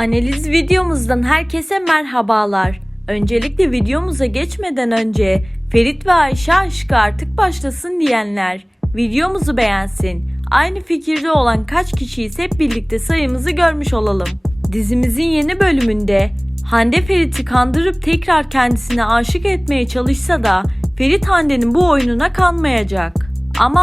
Analiz videomuzdan herkese merhabalar. Öncelikle videomuza geçmeden önce Ferit ve Ayşe aşkı artık başlasın diyenler videomuzu beğensin. Aynı fikirde olan kaç kişiyiz hep birlikte sayımızı görmüş olalım. Dizimizin yeni bölümünde Hande Ferit'i kandırıp tekrar kendisine aşık etmeye çalışsa da Ferit Hande'nin bu oyununa kanmayacak. Ama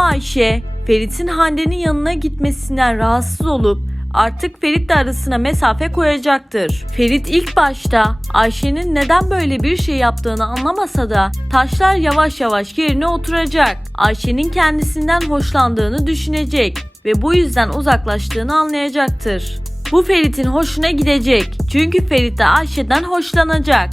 Ayşe Ferit'in Hande'nin yanına gitmesinden rahatsız olup artık Ferit'le arasına mesafe koyacaktır. Ferit ilk başta Ayşe'nin neden böyle bir şey yaptığını anlamasa da taşlar yavaş yavaş yerine oturacak. Ayşe'nin kendisinden hoşlandığını düşünecek ve bu yüzden uzaklaştığını anlayacaktır. Bu Ferit'in hoşuna gidecek. Çünkü Ferit de Ayşe'den hoşlanacak.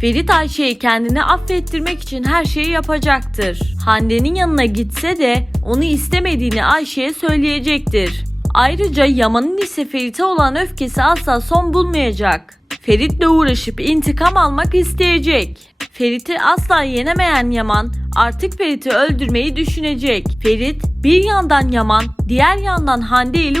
Ferit Ayşe'yi kendini affettirmek için her şeyi yapacaktır. Hande'nin yanına gitse de onu istemediğini Ayşe'ye söyleyecektir. Ayrıca Yaman'ın ise Ferit'e olan öfkesi asla son bulmayacak. Ferit'le uğraşıp intikam almak isteyecek. Ferit'i asla yenemeyen Yaman artık Ferit'i öldürmeyi düşünecek. Ferit bir yandan Yaman, diğer yandan Hande ile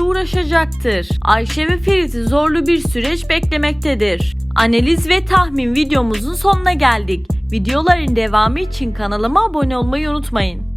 uğraşacaktır. Ayşe ve Ferit'i zorlu bir süreç beklemektedir. Analiz ve tahmin videomuzun sonuna geldik. Videoların devamı için kanalıma abone olmayı unutmayın.